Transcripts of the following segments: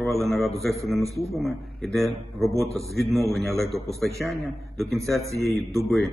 Провели нараду з екстреними службами, іде робота з відновлення електропостачання. До кінця цієї доби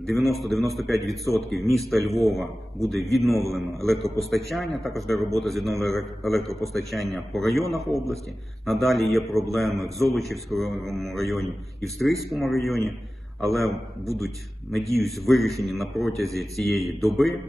90-95% міста Львова буде відновлено електропостачання. Також йде робота з відновлення електропостачання по районах області. Надалі є проблеми в Золочівському районі і в Стрийському районі, але будуть, надіюсь, вирішені на протязі цієї доби.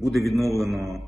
Буде відновлено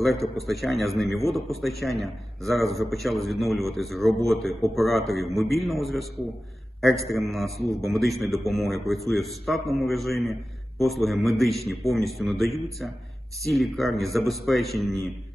електропостачання, з ним і водопостачання. Зараз вже почали відновлюватись роботи операторів мобільного зв'язку. Екстрена служба медичної допомоги працює в штатному режимі. Послуги медичні повністю надаються. Всі лікарні забезпечені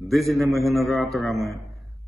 дизельними генераторами.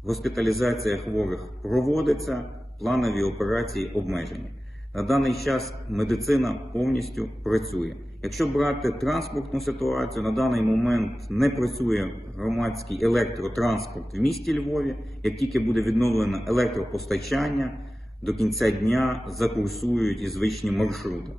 Госпіталізація хворих проводиться, планові операції обмежені. На даний час медицина повністю працює. Якщо брати транспортну ситуацію, на даний момент не працює громадський електротранспорт в місті Львові. Як тільки буде відновлено електропостачання, до кінця дня закурсують і звичні маршрути.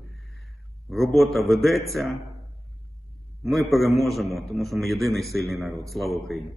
Робота ведеться. Ми переможемо, тому що ми єдиний сильний народ. Слава Україні!